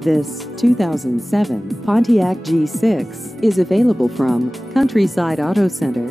This 2007 Pontiac G6 is available from Countryside Auto Center.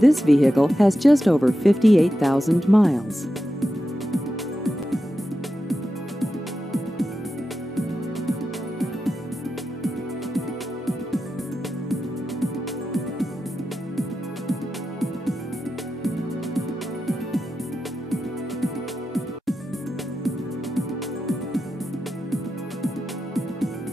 This vehicle has just over 58,000 miles.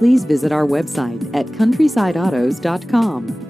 Please visit our website at countrysideautos.com.